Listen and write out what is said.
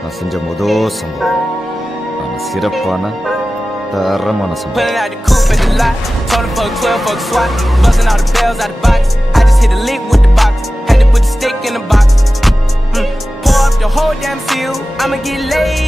நான் செஞ்ச மொதல் சம்பவம் ஆனால் சிறப்பான தரமான sambo. Pulling out the coupe at the lot. Told him fuck 12, fuck SWAT. Busting all the bells out the box. I just hit a lick with the box. Had to put the stick in the box. Mm. Pour up the whole damn seal. I'ma get laid